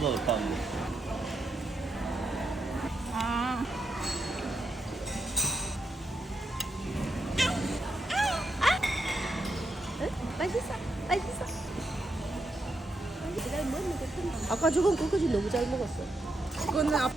누나가 판 아. 맛있어, 맛있어. 아까 저건 끝까지 너무 잘 먹었어. 그거는 앞.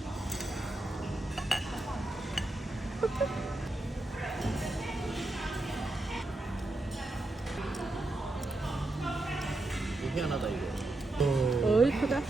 이거 희한하다 이거 어이 크다.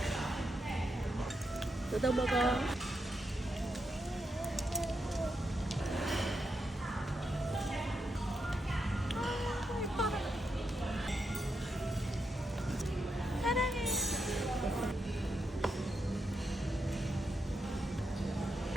뜯어 먹어.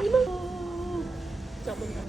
이모. 잡은다.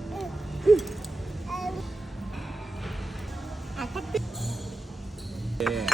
아. 예,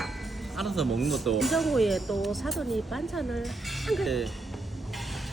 알아서 먹는 것도 냉장고에 또 사돈이 반찬을 한 그릇. 예,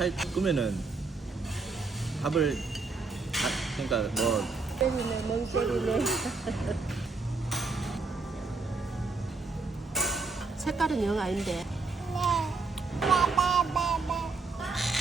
차에 끄면은 밥을 다, 그러니까 뭐 때리네, 멍 때리네. 색깔은 영 아닌데.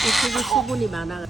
이쪽이 수분이 많아.